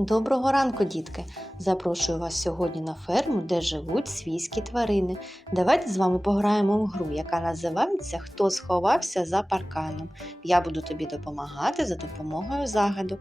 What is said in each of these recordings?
Доброго ранку, дітки! Запрошую вас сьогодні на ферму, де живуть свійські тварини. Давайте з вами пограємо в гру, яка називається Хто сховався за парканом. Я буду тобі допомагати за допомогою загадок.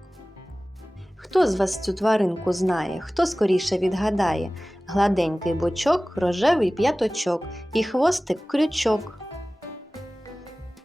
Хто з вас цю тваринку знає? Хто скоріше відгадає? Гладенький бочок, рожевий п'яточок і хвостик крючок.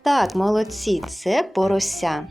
Так, молодці, це порося.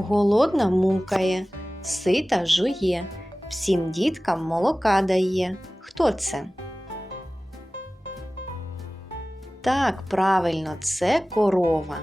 Голодна мукає, сита жує, всім діткам молока дає. Хто це? Так, правильно, це корова.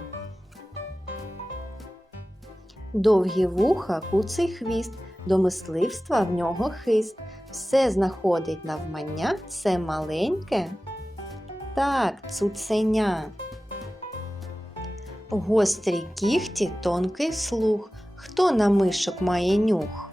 Довгі вуха, куций хвіст, до мисливства в нього хист. Все знаходить навмання, це маленьке. Так, цуценя. Гострі кіхті, тонкий слух. Хто на мишок має нюх?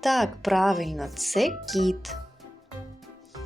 Так, правильно, це кіт.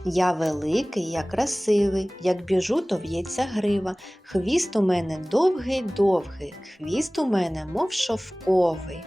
Я великий, я красивий, як біжу, то в'ється грива. Хвіст у мене довгий довгий, хвіст у мене, мов шовковий.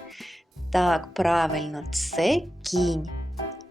Так, правильно, це кінь.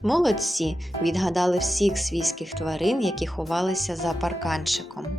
Молодці, відгадали всіх свійських тварин, які ховалися за парканчиком.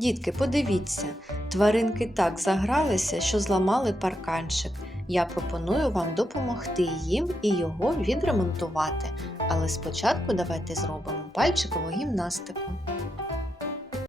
Дітки, подивіться, тваринки так загралися, що зламали парканчик. Я пропоную вам допомогти їм і його відремонтувати. Але спочатку давайте зробимо пальчикову гімнастику.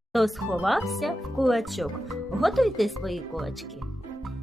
Хто сховався в кулачок? Готуйте свої кулачки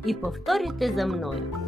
і повторюйте за мною.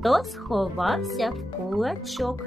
Хто сховався в кулачок?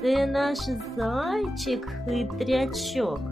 Це наш зайчик хитрячок.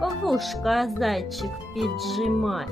Вушка зайчик піджимає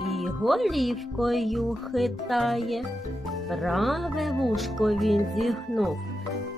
і голівкою хитає. Праве вушко він зігнув,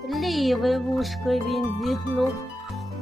ліве вушко він зігнув.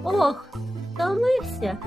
Ох, втомився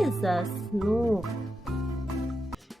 і заснув.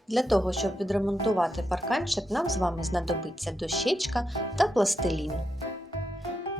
Для того, щоб відремонтувати парканчик, нам з вами знадобиться дощечка та пластилін.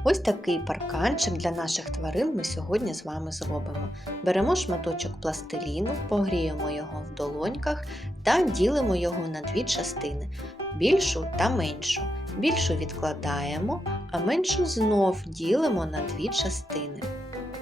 Ось такий парканчик для наших тварин ми сьогодні з вами зробимо. Беремо шматочок пластиліну, погріємо його в долоньках та ділимо його на дві частини більшу та меншу. Більшу відкладаємо, а меншу знов ділимо на дві частини.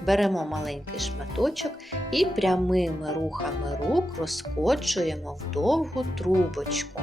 Беремо маленький шматочок і прямими рухами рук розкочуємо в довгу трубочку.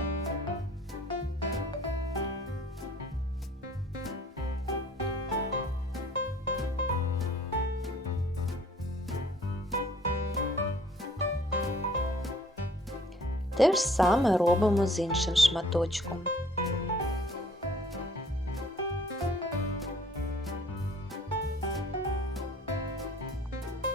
Те ж саме робимо з іншим шматочком.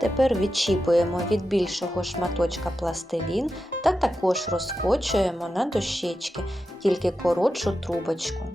Тепер відчіпуємо від більшого шматочка пластилін та також розкочуємо на дощечки, тільки коротшу трубочку.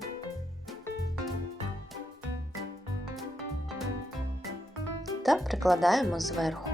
Та прикладаємо зверху.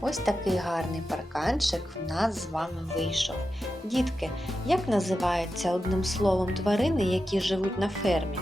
Ось такий гарний парканчик в нас з вами вийшов. Дітки, як називаються одним словом тварини, які живуть на фермі?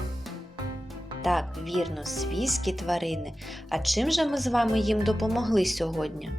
Так, вірно, свійські тварини. А чим же ми з вами їм допомогли сьогодні?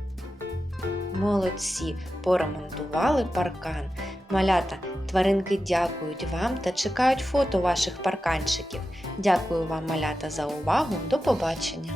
Молодці, поремонтували паркан. Малята, тваринки дякують вам та чекають фото ваших парканчиків. Дякую вам, малята, за увагу. До побачення!